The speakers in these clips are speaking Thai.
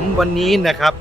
ผมวันนี้นะครับ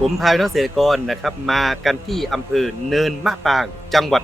ผมพาพี่น้องเกษตรกรนะครับ มากันที่อำเภอเนินมะปรางจังหวัด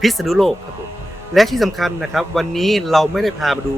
พิษณุโลกครับผมและที่สำคัญนะครับ วันนี้เราไม่ได้พามาดู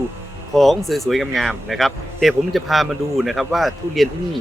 ของสวยๆงามๆนะครับ แต่ผมจะพามาดูนะครับว่าทุเรียนที่นี่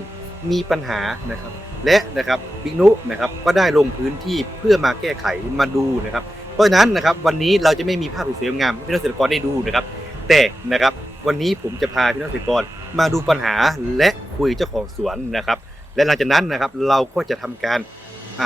มีปัญหานะครับ และนะครับบิ๊กนุนะครับก็ได้ลงพื้นที่เพื่อมาแก้ไขมาดูนะครับ เพราะฉะนั้นนะครับวันนี้เราจะไม่มีภาพสวยๆงามให้พี่น้องเกษตรกรได้ดูนะครับ แต่นะครับ วันนี้ผมจะพาพี่น้องเกษตรกรมาดูปัญหาและคุยเจ้าของสวนนะครับ และหลังจากนั้นนะครับเราก็จะทำการ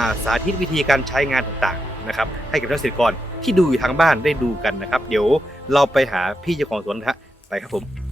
าสาธิตวิธีการใช้งานต่างๆนะครับ ให้กับเกษตรกรที่ดูอยู่ทางบ้านได้ดูกันนะครับ เดี๋ยวเราไปหาพี่เจ้าของสวนนะฮะไปครับผม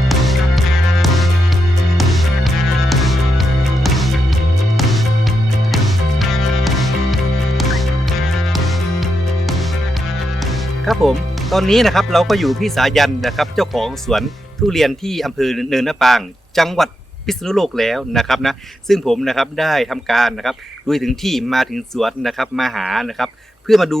ตอนนี้นะครับเราก็อยู่พี่สายันนะครับ เจ้าของสวนทุเรียนที่อำเภอเนินนะปาง จังหวัดพิษณุโลกแล้วนะครับนะซึ่งผมนะครับได้ทำการนะครับลุยถึงที่มาถึงสวนนะครับมาหานะครับ เพื่อมาดู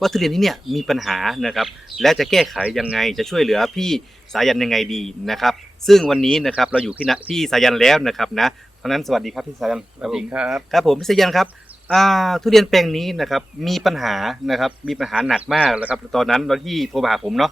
ว่าทุเรียนที่เนี่ยมีปัญหานะครับ และจะแก้ไขยังไงจะช่วยเหลือพี่สายันยังไงดีนะครับ ซึ่งวันนี้นะครับเราอยู่พี่นะพี่สายันแล้วนะครับนะเพราะฉะนั้นสวัสดีครับพี่สายันสวัสดีครับครับผมพี่สายันครับ อ่าทุเรียนแปลงนี้นะครับ มีปัญหานะครับ มีปัญหาหนักมากนะครับ ตอนนั้นตอนที่โทรมาหาผมเนาะ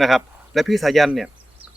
นะครับ และพี่สายันเนี่ย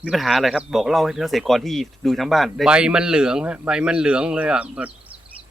มีปัญหาอะไรครับ บอกเล่าให้พี่น้องเกษตรกรที่ดูทั้งบ้านได้ใบมันเหลืองฮะใบมันเหลืองเลยอะแบบ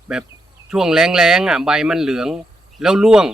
แบบช่วงแรงๆอะ ใบมันเหลืองแล้วร่วง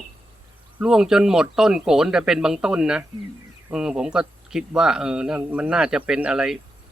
ร่วงจนหมดต้นโกนแต่เป็นบางต้นนะอืมเออผมก็คิดว่า เออนั่นมันน่าจะเป็นอะไร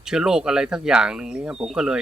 เชื้อโรคอะไรทักอย่างหนึ่งนี่ครับผมก็เลย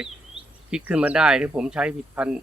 คิดขึ้นมาได้ที่ผมใช้ผลิตภัณฑ์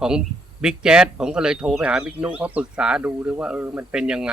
ของ บิ๊กแจ๊ดผมก็เลยโทรไปหาบิ๊กนุเขาปรึกษาดูด้วยว่าเออมันเป็นยังไง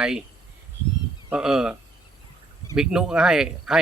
ก็เออบิ๊กนุก็ให้ให้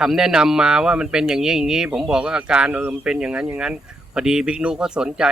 คำแนะนำมาว่ามันเป็นอย่างนี้อย่างนี้ ผมบอกว่าอาการเออมันเป็นอย่างนั้นอย่างนั้น พอดีบิ๊กนุเขาสนใจ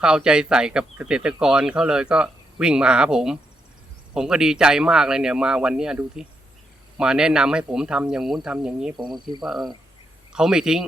เข้าใจใส่กับเกษตรกรเขาเลยก็วิ่งมาหาผม ผมก็ดีใจมากเลยเนี่ย มาวันเนี้ยดูที่มาแนะนำให้ผมทำอย่างงู้นทำอย่างนี้ ผมก็คิดว่า เออเขาไม่ทิ้ง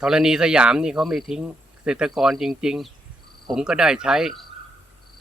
ธรณีสยามนี่เขาไม่ทิ้ง เกษตรกรจริง ๆ ผมก็ได้ใช้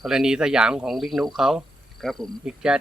ธรณีสยามของบิ๊กนุเขาครับผมบิ๊กแจ๊ด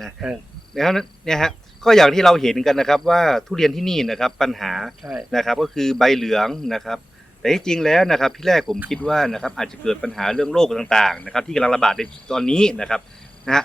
นะเออแล้วเนี่ยฮะก็อย่างที่เราเห็นกันนะครับว่าทุเรียนที่นี่นะครับปัญหาใช่นะครับก็คือใบเหลืองนะครับ แต่ที่จริงแล้วนะครับที่แรกผมคิดว่านะครับอาจจะเกิดปัญหาเรื่องโรคต่างๆนะครับที่กำลังระบาดในตอนนี้นะครับนะฮะ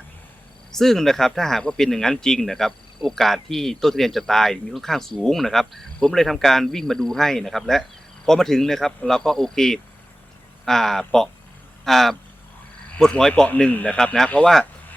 ซึ่งนะครับถ้าหากว่าเป็นอย่างนั้นจริงนะครับโอกาสที่ต้นทุเรียนจะตายมีค่อนข้างสูงนะครับ ผมเลยทำการวิ่งมาดูให้นะครับ และ พอมาถึงนะครับ เราก็โอเค อ่าเปาะอ่าบทหวยเปาะหนึ่งนะครับนะเพราะว่า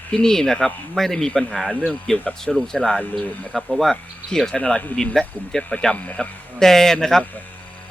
ที่นี่นะครับไม่ได้มีปัญหาเรื่องเกี่ยวกับเชื้อโรคเชื้อราเลยนะครับ เพราะว่าที่เราใช้นาราพิบดินและกลุ่มเจ็ดประจำนะครับ แต่นะครับ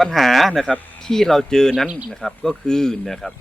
ปัญหานะครับที่เราเจอนั้นนะครับก็คือนะครับ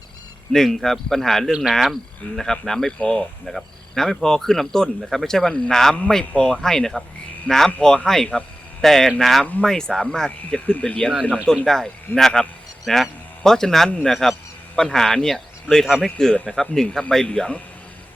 หนึ่งครับปัญหาเรื่องน้ำนะครับ น้ำไม่พอนะครับ น้ำไม่พอขึ้นลำต้นนะครับ ไม่ใช่ว่าน้ำไม่พอให้นะครับ น้ำพอให้ครับ แต่น้ำไม่สามารถที่จะขึ้นไปเลี้ยงนั่นขึ้นน่ะลำต้นได้นะครับนะเพราะฉะนั้นนะครับปัญหาเนี่ยเลยทำให้เกิดนะครับหนึ่งครับใบเหลือง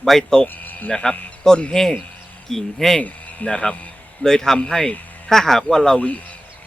ใบตกนะครับ ต้นแห้งกิ่งแห้งนะครับ เลยทำให้ถ้าหากว่าเรา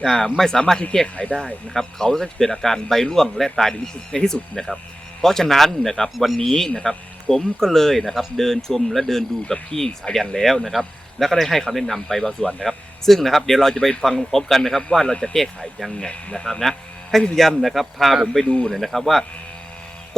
อ่าไม่สามารถที่แก้ไขได้นะครับ เขาก็จะเกิดอาการใบร่วงและตายในที่สุดในที่สุดนะครับ เพราะฉะนั้นนะครับวันนี้นะครับ ผมก็เลยนะครับเดินชมและเดินดูกับพี่สายันแล้วนะครับ แล้วก็ได้ให้คำแนะนำไปบางส่วนนะครับ ซึ่งนะครับเดี๋ยวเราจะไปฟังพร้อมกันนะครับว่าเราจะแก้ไขยังไงนะครับนะให้พี่สายันนะครับ พาผมไปดูหน่อยนะครับว่า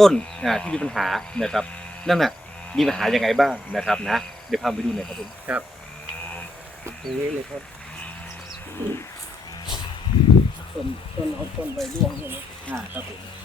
ต้นอ่าที่มีปัญหานะครับ นั่นน่ะมีปัญหายังไงบ้างนะครับนะเดี๋ยวพาไปดูหน่อยครับผมอย่างนี้เลยครับต้นต้นเอาต้นใบร่วงใช่ไหมอ่าครับผม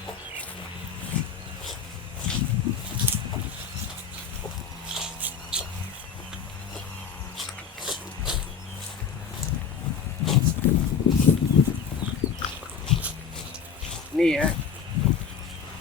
นี่ฮะ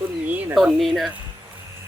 ต้นนี้นะต้นนี้นะ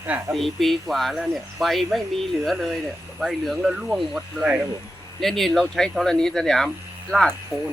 อ่าครับผมสี่ปีกว่าแล้วเนี่ย ใบไม่มีเหลือเลยเนี่ย ใบเหลืองแล้วร่วงหมดเลใช่ยครับผมแล้วนี่เราใช้ธรณีสยามลาดโคน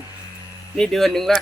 นี่เดือนหนึ่งแล้ว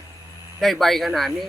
ได้ใบขนาดนี้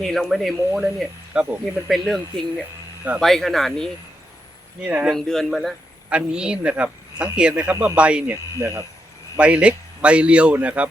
นี่เราไม่ได้โม้นะเนี่ย ครับผม นี่มันเป็นเรื่องจริงเนี่ยครับ ใบขนาดนี้นี่นะหนึ่งเดือนมาแล้ว อันนี้นะครับ สังเกตไหมครับว่าใบเนี่ยนะครับ ใบเล็กใบเรียวนะครับ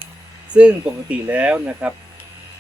ซึ่งปกติแล้วนะครับ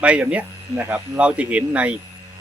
ใบแบบเนี้ยนะครับ เราจะเห็นใน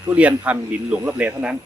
ทุเรียนพันธุ์หลินหลงรับแลเท่านั้น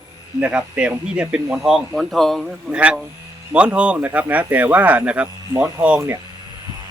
นะครับ แต่ของพี่เนี่ยเป็นหมอนทองหมอนทองนะหมอนนะฮะทองหมอนทองนะครับนะ แต่ว่านะครับหมอนทองเนี่ย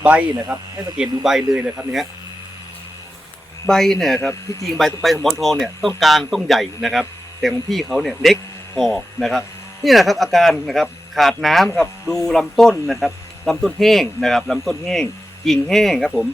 ใบนะครับให้สังเกตดูใบเลยนะครับเนี่ยฮะใบเนี่ยครับที่จริงใบใบหมอนทองเนี่ยต้องกลางต้องใหญ่นะครับ แต่ของพี่เขาเนี่ยเล็กห่อนะครับ นี่นะครับอาการนะครับขาดน้ำครับดูลำต้นนะครับลำต้นแห้งนะครับลำต้นแห้งกิ่งแห้งครับผม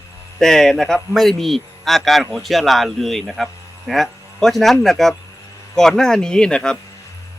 แต่นะครับไม่ได้มีอาการของเชื้อราเลยนะครับนะฮะเพราะฉะนั้นนะครับก่อนหน้านี้นะครับ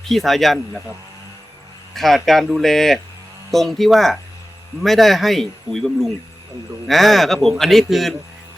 พี่สายันนะครับ ขาดการดูแลตรงที่ว่าไม่ได้ให้ปุ๋ยบำรุงผมดูอ่าครับผม อันนี้คือ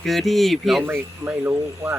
คือที่พี่ เราไม่ไม่รู้ว่า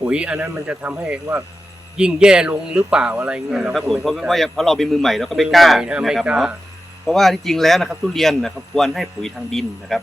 ปุ๋ยอันนั้นมันจะทำให้ว่ายิ่งแย่ลงหรือเปล่าอะไรเงี้ยครับผมเพก็ราะไเข้ว่าใจเพราะเราเป็นมือใหม่เราก็ไม่กล้ามือใหม่นะนะไม่ครับกล้า เนาะเพราะว่าที่จริงแล้วนะครับ ทุเรียนนะครับควรให้ปุ๋ยทางดินนะครับ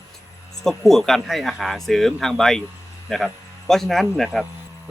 ควบคู่กับการให้อาหารเสริมทางใบนะครับ เพราะฉะนั้นนะครับ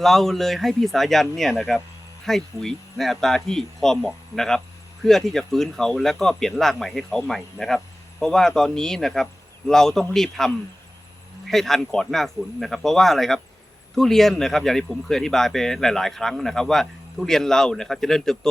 เราเลยให้พี่สายันเนี่ยนะครับให้ปุ๋ยในอัตราที่พอเหมาะนะครับ เพื่อที่จะฟื้นเขาแล้วก็เปลี่ยนรากใหม่ให้เขาใหม่นะครับ เพราะว่าตอนนี้นะครับเราต้องรีบทำให้ทันก่อนหน้าฝนนะครับ เพราะว่าอะไรครับทุเรียนนะครับอย่างที่ผมเคยอธิบายไปหลาย ๆ ครั้งนะครับ ว่าทุเรียนเรานะครับจะเริ่มเติบโต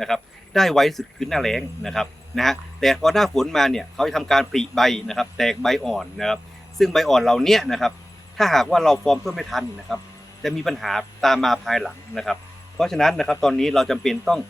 นะครับ ได้ไวสุดคือหน้าแล้งนะครับ นะฮะแต่พอหน้าฝนมาเนี่ยเขาจะทำการผลิใบนะครับ แตกใบอ่อนนะครับซึ่งใบอ่อนเหล่านี้นะครับ ถ้าหากว่าเราฟอร์มต้นไม่ทันนะครับ จะมีปัญหาตามมาภายหลังนะครับ เพราะฉะนั้นนะครับตอนนี้เราจำเป็นต้อง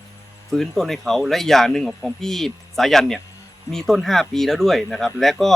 ฟื้นต้นให้เขาและอย่างหนึ่งของของพี่สายันเนี่ยมีต้น 5 ปีแล้วด้วยนะครับ และก็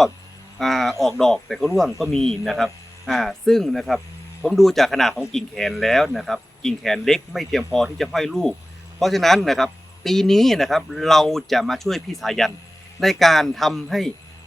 อออกดอกแต่ก็ร่วงก็มีนะครับอ่าซึ่งนะครับผมดูจากขนาดของกิ่งแขนแล้วนะครับ กิ่งแขนเล็กไม่เพียงพอที่จะห้อยลูก เพราะฉะนั้นนะครับ ปีนี้นะครับเราจะมาช่วยพี่สายันในการทำให้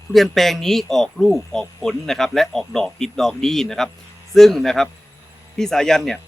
ทุเรียนแปลงนี้ออกลูกออกผลนะครับ และออกดอกติดดอกดีนะครับ ซึ่งนะครับพี่สายันเนี่ย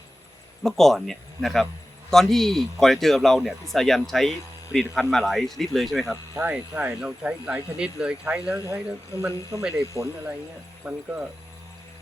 เมื่อก่อนเนี่ยนะครับ ตอนที่ก่อนจะเจอเราเนี่ยพี่สายันใช้ผลิตภัณฑ์มาหลายชนิดเลยใช่ไหมครับ ใช่ใช่เราใช้หลายชนิดเลยใช้แล้วใช้แล้วมันก็ไม่ได้ผลอะไรเงี้ยมันก็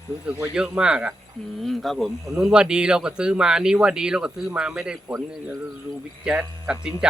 รู้สึกว่าเยอะมากอะอืมครับผมอันนู้นว่าดีเราก็ซื้อมาอันนี้ว่าดีเราก็ซื้อมาไม่ได้ผลเราดูบิ๊กแจ๊สตัดสินใจ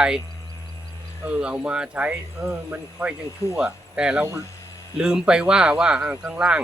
เออ เอามาใช้ เออ มันค่อยยังชั่ว แต่เราลืมไปว่าว่าอ่าข้างล่าง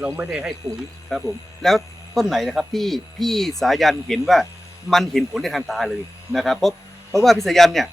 เราไม่ได้ให้ปุ๋ยครับผม แล้วต้นไหนนะครับที่พี่สายันเห็นว่ามันเห็นผลในทางตาเลยนะครับเพราะเพราะว่าพี่สายันเนี่ย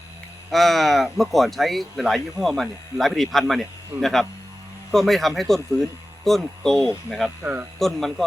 อ่าเมื่อก่อนใช้หลายๆยี่ห้อมาเนี่ยหลายผลิตภัณฑ์มาเนี่ยอืมนะครับ ก็ไม่ทำให้ต้นฟื้น ต้นโตนะครับอ่าต้นมันก็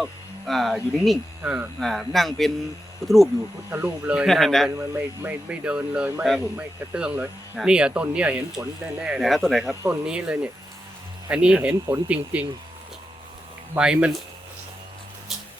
อ่าอยู่นิ่งอ่าๆอ่านั่งเป็นพุทธรูปอยู่ พุทธรูปเลยนั่งนะเป็นมันไม่ไม่ไม่เดินเลยไม่ครับผมไม่กระเตื้องเลย นะ นี่อะต้นเนี้ยเห็นผลแน่ๆเลนะยครับต้นไหนครับ ต้นนี้เลยเนี่ย อันนี้นะ เห็นผลจริง ๆ ใบมัน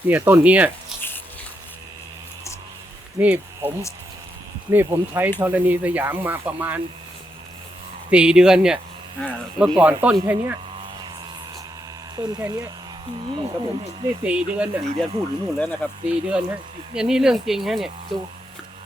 เนี่ยต้นเนี้ยนี่ผม นี่ผมใช้ธรณีสยามมาประมาณสี่เดือนเนี่ย อ่าเมื่อก่อนต้นแค่เนี้ย ต้นแค่เนี้ยอืมครับผมนี่สี่เดือนเนี่ยสี่เดือนพูดถึงนู่นแล้วนะครับสี่เดือนฮะเนี่ยนี่เรื่องจริงฮะเนี่ยดู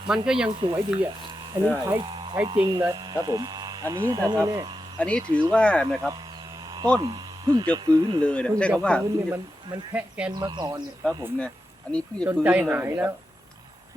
มันก็ยังสวยดีอะอันนี้ใช่ใช้ใช้จริงเลยครับผม อันนี้อันนะครับนี้เนี่ยอันนี้ถือว่านะครับ ต้นเพิ่งจะฟื้นเลยนะเพิ่งใช่จะคำว่าฟื้นเพิ่เนี่ยงจะมันมันแคะแกนมาก่อนเนี่ยครับผมเนี่ยอันนี้เพิ่งจะจนฟื้นใจเลหายนะคแล้รับว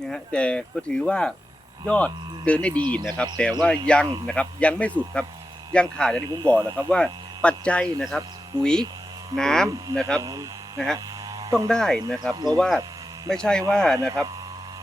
นะฮะแต่ก็ถือว่ายอดเดินได้ดีนะครับ แต่ว่ายังนะครับยังไม่สุดครับยังขาดอย่างที่ผมบอกนะครับว่าปัจจัยนะครับปุ๋ย น้ำนะครับนะฮะต้องได้นะครับ เพราะว่าไม่ใช่ว่านะครับ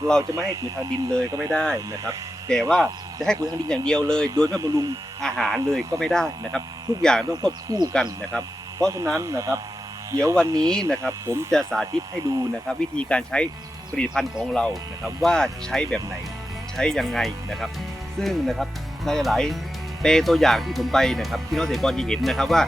เราจะไม่ให้ปุ๋ยทางดินเลยก็ไม่ได้นะครับ แต่ว่าจะให้ปุ๋ยทางดินอย่างเดียวเลย โดยไม่บำรุงอาหารเลยก็ไม่ได้นะครับ ทุกอย่างต้องควบคู่กันนะครับ เพราะฉะนั้นนะครับ เดี๋ยววันนี้นะครับ ผมจะสาธิตให้ดูนะครับ วิธีการใช้ผลิตภัณฑ์ของเรานะครับ ว่าใช้แบบไหนใช้ยังไงนะครับ ซึ่งนะครับในหลายเปลงตัวอย่างที่ผมไปนะครับพี่น้องเกษตรกรที่เห็นนะครับว่า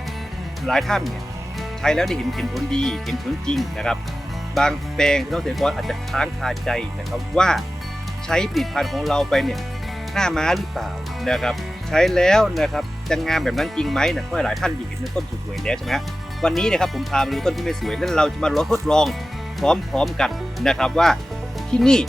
หลายท่านเนี่ย ใช้แล้วได้เห็นเห็นผลดีเห็นผลจริงนะครับ บางแปลงพี่น้องเกษตรกรอาจจะค้างคาใจนะครับว่าใช้ผลิตภัณฑ์ของเราไปเนี่ยหน้าม้าหรือเปล่านะครับ ใช้แล้วนะครับจะงามแบบนั้นจริงไหมนะเพราะหลายท่านเห็นต้นสวยๆแล้วใช่ไหมฮะวันนี้นะครับผมพามาดูต้นที่ไม่สวยแล้วเราจะมาลองทดลองพร้อมๆกันนะครับว่าที่นี่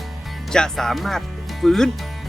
จะสามารถฟื้น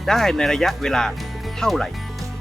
ได้ในระยะเวลาเท่าไหร่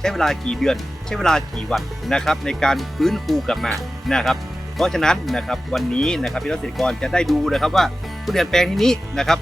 ใช้เวลากี่เดือน ใช้เวลากี่วันนะครับ ในการฟื้นฟูกลับมานะครับ เพราะฉะนั้นนะครับวันนี้นะครับพี่น้องเกษตรกรจะได้ดูนะครับว่าทุเรียนแปลงที่นี้นะครับ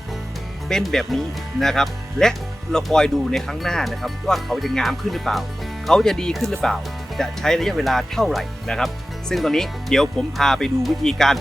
เป็นแบบนี้นะครับ และเราคอยดูในครั้งหน้านะครับ ว่าเขาจะงามขึ้นหรือเปล่า เขาจะดีขึ้นหรือเปล่า จะใช้ระยะเวลาเท่าไหร่นะครับ ซึ่งตอนนี้เดี๋ยวผมพาไปดูวิธีการ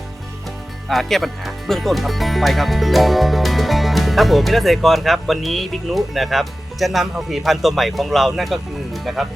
แก้ปัญหาเบื้องต้นครับไปครับครับผมพี่เกษตรกรครับ วันนี้บิ๊กนุนะครับ จะนำเอาผลิตภัณฑ์ตัวใหม่ของเรานั่นก็คือนะครับ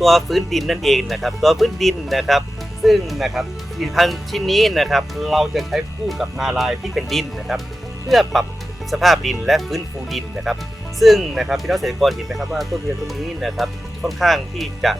ตัวฟื้นดินนั่นเองนะครับ ตัวฟื้นดินนะครับ ซึ่งนะครับผลิตภัณฑ์ชิ้นนี้นะครับเราจะใช้คู่กับนาลายที่เป็นดินนะครับ เพื่อปรับสภาพดินและฟื้นฟูดินนะครับ ซึ่งนะครับพี่น้องเกษตรกรเห็นไหมครับว่าต้นเรียนต้นนี้นะครับค่อนข้างที่จะ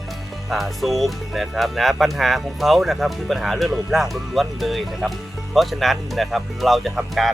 ซูมนะครับนะปัญหาของเขานะครับคือปัญหาเรื่องระบบรากล้วนๆเลยนะครับ เพราะฉะนั้นนะครับเราจะทำการ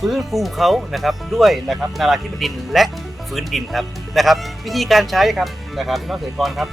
ฟื้นฟูเขานะครับด้วยนะครับนาราธิบดินและฟื้นดินครับนะครับ วิธีการใช้ครับนะครับพี่น้องเกษตรกรครับ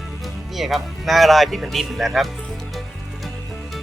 นี่ครับนาราธิบดินนะครับ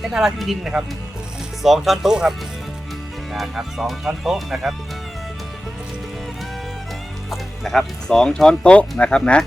ใช้นาราธิดินนะครับสองช้อนโต๊ะครับนะครับสองช้อนโต๊ะนะครับนะครับสองช้อนโต๊ะนะครับนะ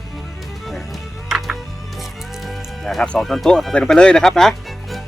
นะครับสองช้อนโต๊ะใส่ลงไปเลยนะครับนะ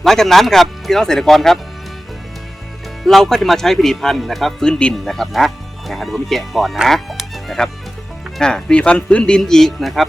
หลังจากนั้นครับพี่น้องเกษตรกรครับ เราก็จะมาใช้ผลิตภัณฑ์นะครับฟื้นดินนะครับนะนะฮะเดี๋ยวผมแกะก่อนนะนะครับอ่าผลิตภัณฑ์ฟื้นดินอีกนะครับ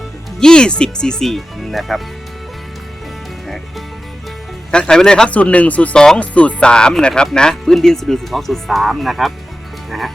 20ซีซีนะครับ ใส่ไปเลยครับสูตรหนึ่งสูตรสองสูตรสามนะครับนะฟื้นดินสูตรหนึ่งสูตรสองสูตรสามนะครับนะฮะ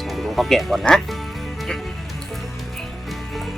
เดี๋ยวผมขอแกะก่อนนะ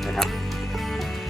นะครับ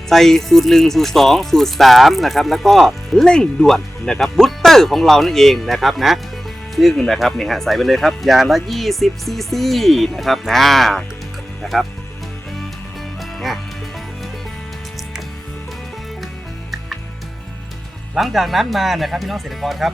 ใส่สูตรหนึ่งสูตรสองสูตรสามนะครับแล้วก็เร่งด่วนนะครับบูสเตอร์ของเรานั่นเองนะครับนะซึ่งนะครับนี่ฮะใส่ไปเลยครับยาละ 20ซีซีนะครับนะนะครับ หลังจากนั้นมานะครับพี่น้องเกษตรกรครับ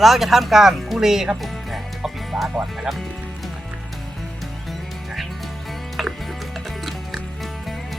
เราจะทำการคูเลครับผมนะเขาปิดฝาก่อนนะครับ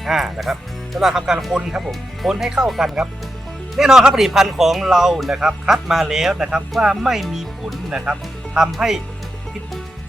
อ่านะครับแล้วเราทำการคนครับผมคนให้เข้ากันครับ แน่นอนครับผลิตภัณฑ์ของเรานะครับ คัดมาแล้วนะครับว่าไม่มีผลนะครับทำให้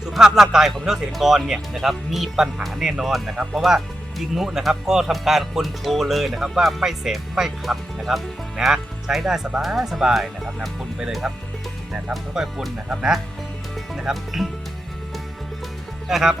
สุขภาพร่างกายของพี่น้องเกษตรกรเนี่ยนะครับมีปัญหาแน่นอนนะครับ เพราะว่า ยิงนุนะครับ ก็ทำการคนโชว์เลยนะครับ ว่าไม่เสพไม่ขับนะครับนะใช้ได้สบายสบายนะครับนะคนไปเลยครับนะครับค่อยๆคนนะครับนะนะครับนะครับ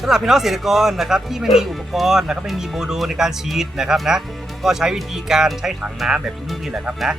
สำหรับพี่น้องเกษตรกรนะครับที่ไม่มีอุปกรณ์นะครับไม่มีโบโดในการฉีดนะครับนะก็ใช้วิธีการใช้ถังน้ำแบบนี้นี่แหละครับนะ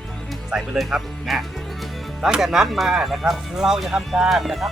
ใส่ไปเลยครับนะหลังจากนั้นมานะครับเราจะทำการนะครับ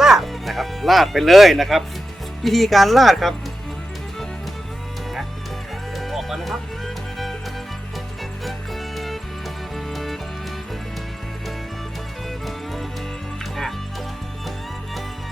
ลาดนะครับลาดไปเลยนะครับ วิธีการลาดครับนะฮะ เดี๋ยวออกก่อนนะครับ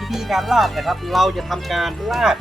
วิธีการลาดนะครับ เราจะทำการลาด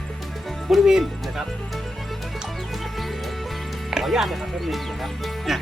บริเวณนะครับขออนุญาตนะครับแป๊บนึงนะครับเนี่ย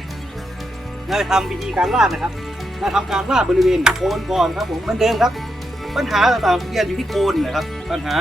เราจะทำวิธีการลาดนะครับเราทำการลาดบริเวณโคนก่อนครับผมเหมือนเดิมครับ ปัญหาต่างๆเรียนอยู่ที่โคนนะครับ ปัญหา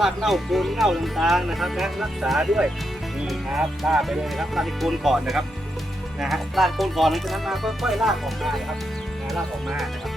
รากเน่าโคนเน่าต่างๆนะครับนะรักษาด้วย นี่ครับลาดไปเลยครับลาดที่โคนก่อนนะครับนะฮะลาดโคนก่อนหลังจากนั้นมาค่อยๆลาดออกมานะครับนะลาดออกมานะครับ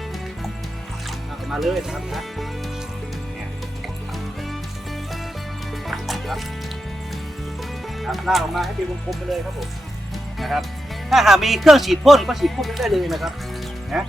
ลาดออกมาเลยนะครับนะครับครับลากออกมาให้เป็นวงกลมไปเลยครับผมนะครับ ถ้าหากมีเครื่องฉีดพ่นก็ฉีดพ่นได้เลยนะครับนะ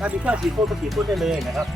ถ้ามีเครื่องฉีดพ่นก็ฉีดพ่นได้เลยนะครับ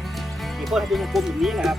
ฉีดพ่นให้เป็นวงกลมแบบนี้นะครับ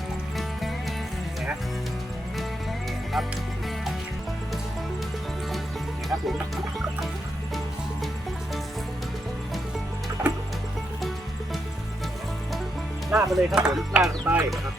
นะครับนี่ครับผมลากไปเลยครับผมลากไปนะครับ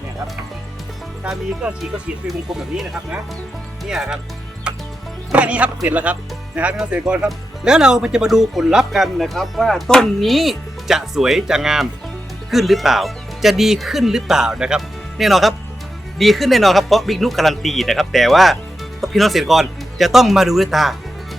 เนี่ยครับถ้ามีเครื่องฉีดก็ฉีดเป็นวงกลมแบบนี้นะครับนะเนี่ยครับแค่นี้ครับเสร็จแล้วครับนะครับพี่น้องเกษตรกรครับ แล้วเราจะมาดูผลลัพธ์กันนะครับ ว่าต้นนี้จะสวยจะงามขึ้นหรือเปล่า จะดีขึ้นหรือเปล่านะครับแน่นอนครับ ดีขึ้นแน่นอนครับเพราะบิ๊กนุการันตีนะครับแต่ว่าพี่น้องเกษตรกรจะต้องมาดูด้วยตา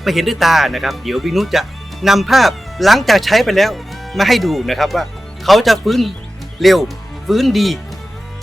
ไม่เห็นด้วยตานะครับ เดี๋ยวบิ๊กนุจะนำภาพหลังจากใช้ไปแล้วมาให้ดูนะครับว่าเขาจะฟื้นเร็วฟื้นดี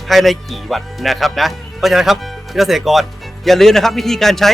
ภายในกี่วันนะครับนะเพราะฉะนั้นครับพี่เกษตรกรอย่าลืมนะครับวิธีการใช้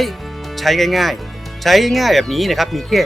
ใช้ง่ายๆ ใช้ง่ายแบบนี้นะครับมีแค่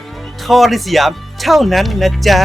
ทอริสยามเท่านั้นนะจ๊ะ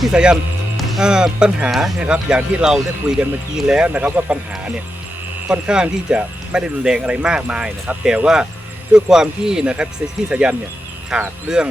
พี่สายันเอ่อปัญหานะครับอย่างที่เราได้คุยกันเมื่อกี้แล้วนะครับว่าปัญหาเนี่ยค่อนข้างที่จะไม่ได้รุนแรงอะไรมากมายนะครับ แต่ว่าด้วยความที่นะครับพี่สายันเนี่ยขาดเรื่อง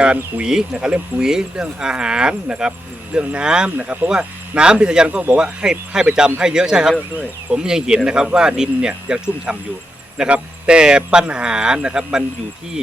การปุ๋ยนะครับเรื่องปุ๋ยเรื่องอาหารนะครับเรื่องน้ำนะครับ เพราะว่าน้ำพี่สายันก็บอกว่าให้ให้ประจำให้เยอะใช่ครับเยอะด้วยผมยังเห็นนะครับแต่ว่าว่าดินเนี่ยยังชุ่มฉ่าอยู่นะครับ แต่ปัญหานะครับมันอยู่ที่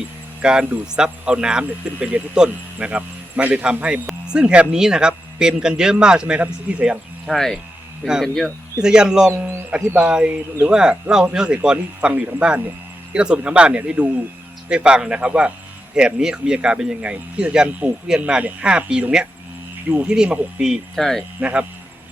การดูดซับเอาน้ำเนี่ยขึ้นไปเลี้ยงที่ต้นนะครับ มันเลยทำให้ ซึ่งแถบนี้นะครับ เป็นกันเยอะมากใช่ไหมครับพี่สายันใช่เป็นกันเยอะพี่สายันลองอธิบายหรือว่าเล่าให้พี่น้องเกษตรกรที่ฟังอยู่ทางบ้านเนี่ย ที่รับชมทางบ้านเนี่ยได้ดูได้ฟังนะครับ ว่าแถบนี้มีอาการเป็นยังไงพี่สายันปลูกทุเรียนมาเนี่ยห้าปีตรงเนี้ย อยู่ที่นี่มาหกปีใช่นะครับ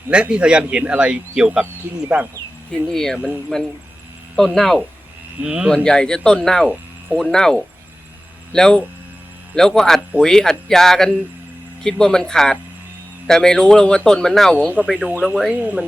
และพี่สายันเห็นอะไรเกี่ยวกับที่นี่บ้างครับ ที่นี่อะมันมันต้นเน่าอืมส่วนใหญ่จะต้นเน่าโคนเน่า แล้วแล้วก็อัดปุ๋ยอัดยากัน คิดว่ามันขาด แต่ไม่รู้แล้วว่าต้นมันเน่าผมก็ไปดูแล้วว่าเอ๊ะมัน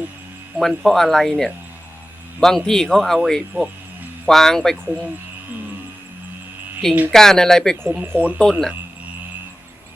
มันเพราะอะไรเนี่ย บางที่เขาเอาไอ้พวกฟางไปคุมอืมกิ่งก้านอะไรไปคุมโคนต้นน่ะ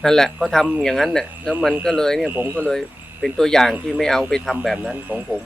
นั่นแหละก็ทำอย่างนั้นน่ะ แล้วมันก็เลยเนี่ย ผมก็เลยเป็นตัวอย่างที่ไม่เอาไปทำแบบนั้นของผม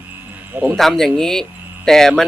ผมทำอย่างนี้ แต่มัน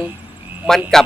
มันกลับ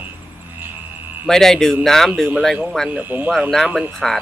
ไม่ได้ดื่มน้ำดื่มอะไรของมันน่ะผมว่าน้ำมันขาด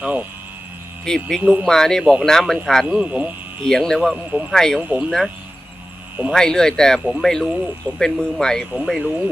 เอา ที่บิ๊กนุกมานี่บอกน้ำมันขาดอื้อผมเถียงเลยว่าอื้อผมให้ของผมนะ ผมให้เรื่อย แต่ผมไม่รู้ ผมเป็นมือใหม่ ผมไม่รู้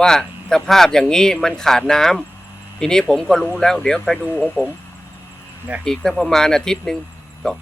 ว่าสภาพอย่างนี้มันขาดน้ำทีนี้ผมก็รู้แล้ว เดี๋ยวไปดูของผมนะอีกสักประมาณอาทิตย์หนึ่งสอง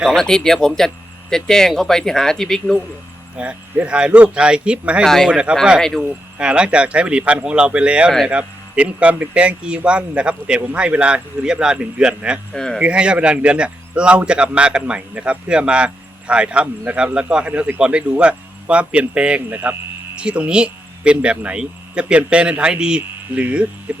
สองอาทิตย์เดี๋ยวผมจะจะแจ้งเขาไปที่หาที่บิ๊กนุกเนี่ยนะเดี๋ยวถ่ายรูปถ่ายคลิปมาให้ดูนะครับถ่ยว่าให้ดูอ่าหลังจากใช้ผลิตภัณฑ์ของเราไปแล้วใช่นะครับ เห็นความเปลี่ยนแปลงกี่วันนะครับแต่ผมให้เวลาคือระยะเวลาหนึ่งเดือนนะเออคือให้ระยะเวลาหนึ่งเดือนเนี่ยเราจะกลับมากันใหม่นะครับ เพื่อมาถ่ายทำนะครับ แล้วก็ให้พี่น้องเกษตรกรได้ดูว่าความเปลี่ยนแปลงนะครับ ที่ตรงนี้เป็นแบบไหนจะเปลี่ยนแปลงในทางที่ดี หรือจะเป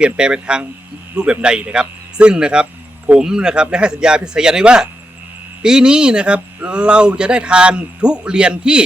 ลี่ยนแปลงไปทางรูปแบบใดนะครับ ซึ่งนะครับผมนะครับได้ให้สัญญาพิสายันไว้ว่า ปีนี้นะครับ เราจะได้ทานทุเรียนที่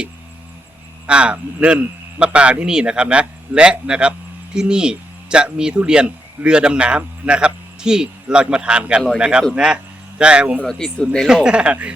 อ่าเนินมะปรางที่นี่นะครับนะ และนะครับที่นี่ จะมีทุเรียนเรือดำน้ำนะครับ ที่เราจะมาทานกันอร่อยที่นะครับสุดนะใช่ครับผม อร่อยที่สุดในโลก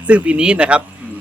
ซึ่งปีนี้นะครับ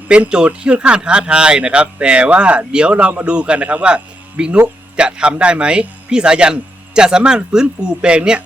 เป็นโจทย์ที่ค่อนข้างท้าทายนะครับ แต่ว่าเดี๋ยวเรามาดูกันนะครับว่าบิงนุจะทำได้ไหมพี่สายันจะสามารถฟื้นฟูแปลงเนี้ย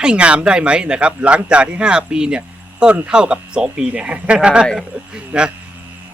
ให้งามได้ไหมนะครับ หลังจากที่ 5 ปีเนี่ยต้นเท่ากับ 2 ปีเนี่ย ใช่ นะ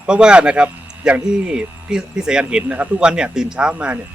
เพราะว่านะครับอย่างที่พี่พี่สายันเห็นนะครับ ทุกวันเนี่ยตื่นเช้ามาเนี่ย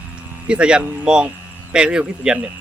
พี่สายันมองแปลงที่ของพี่สายันเนี่ย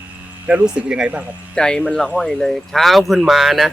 แล้วรู้สึกยังไงบ้างครับ ใจมันละห้อยเลย เช้าขึ้นมานะ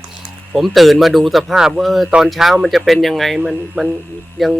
ผมตื่นมาดูสภาพว่าเออตอนเช้ามันจะเป็นยังไงมันมันยัง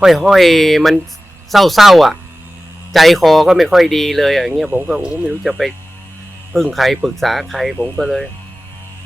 ห้อยๆมันเศร้าๆอะ ใจคอก็ไม่ค่อยดีเลยอย่างเงี้ยผมก็โอ้ไม่รู้จะไปพึ่งใครปรึกษาใครผมก็เลย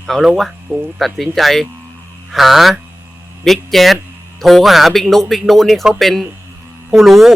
เอาแล้ววะกูตัดสินใจ หาบิ๊กแจ๊ดโทรก็หาบิ๊กนุบิ๊กนุนี่เขาเป็นผู้รู้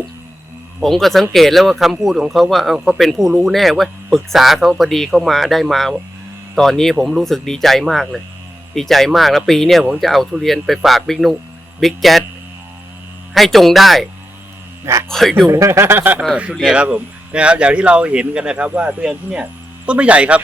ผมก็สังเกตแล้วว่าคำพูดของเขาว่าเอ้าเขาเป็นผู้รู้แน่เว้ยปรึกษาเขาพอดีเขามาได้มาตอนนี้ผมรู้สึกดีใจมากเลย ดีใจมากแล้วปีเนี้ยผมจะเอาทุเรียนไปฝากบิ๊กนุบิ๊กแจ๊ดให้จงได้นะคอยดูเออทุเรียนนะครับผมนะครับอย่างที่เราเห็นกันนะครับ ว่าทุเรียนที่เนี่ย ต้นไม่ใหญ่ครับ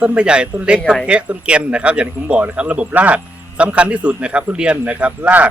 ต้นไม่ใหญ่ต้นเล็กไม่ใหญ่ต้นแคะต้นแกนนะครับ อย่างที่ผมบอกนะครับ ระบบรากสำคัญที่สุดนะครับ ทุเรียนนะครับราก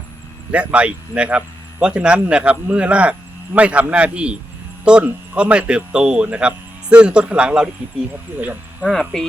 และใบนะครับ เพราะฉะนั้นนะครับเมื่อราก ไม่ทำหน้าที่ ต้นก็ไม่เติบโตนะครับ ซึ่งต้นข้างหลังเราได้กี่ปีครับพี่ระยันห้าปี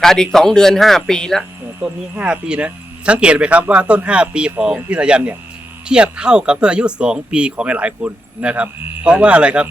ขาดอีกสองเดือนห้าปีละเออต้นนี้ห้าปีนะสังเกตไหมครับว่าต้นห้าปีของเนี่ยพี่สายันเนี่ย เทียบเท่ากับต้นอายุสองปีของหลายๆคนนะครับ เพราะว่าอะไรครับ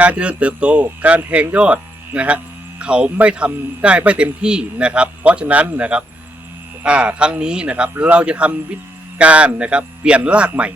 การเจริญเติบโตการแทงยอดนะฮะเขาไม่ทำได้ไม่เต็มที่นะครับ เพราะฉะนั้นนะครับอ่าครั้งนี้นะครับ เราจะทำวิธีการนะครับ เปลี่ยนรากใหม่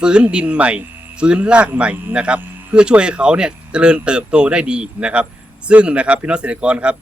ฟื้นดินใหม่ ฟื้นรากใหม่นะครับ เพื่อช่วยให้เขาเนี่ยเจริญเติบโตได้ดีนะครับ ซึ่งนะครับพี่น้องเกษตรกรครับ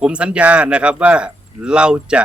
ผมสัญญานะครับว่าเราจะ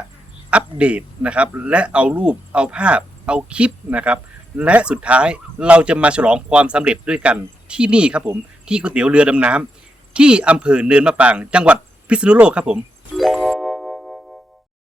อัปเดตนะครับ และเอารูปเอาภาพเอาคลิปนะครับ และสุดท้ายเราจะมาฉลองความสำเร็จด้วยกันที่นี่ครับผมที่ก๋วยเตี๋ยวเรือดำน้ำที่อำเภอเนินมะปราง จังหวัดพิษณุโลกครับผม